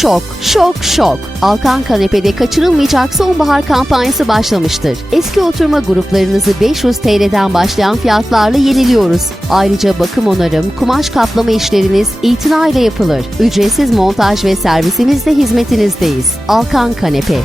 Şok, şok, şok. Alkan Kanepe'de kaçırılmayacak sonbahar kampanyası başlamıştır. Eski oturma gruplarınızı 500 TL'den başlayan fiyatlarla yeniliyoruz. Ayrıca bakım onarım, kumaş kaplama işleriniz itinayla yapılır. Ücretsiz montaj ve servisimizle hizmetinizdeyiz. Alkan Kanepe.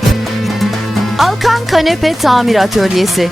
Alkan Kanepe Tamir Atölyesi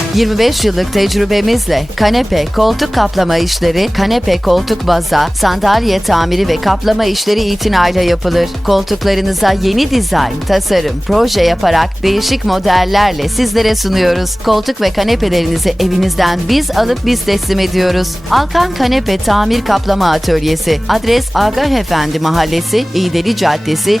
25 yıllık tecrübemizle kanepe, koltuk kaplama işleri, kanepe, koltuk baza, sandalye tamiri ve kaplama işleri itinayla yapılır. Koltuklarınıza yeni dizayn, tasarım, proje yaparak değişik modellerle sizlere sunuyoruz. Koltuk ve kanepelerinizi evinizden biz alıp biz teslim ediyoruz. Alkan Kanepe Tamir Kaplama Atölyesi. Adres Agah Efendi Mahallesi, İğdeli Caddesi,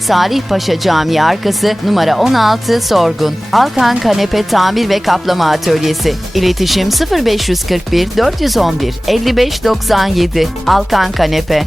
Salih Paşa Camii arkası, numara 16 Sorgun. Alkan Kanepe Tamir ve Kaplama Atölyesi. İletişim 0541 411 5597. Alkan Kanepe.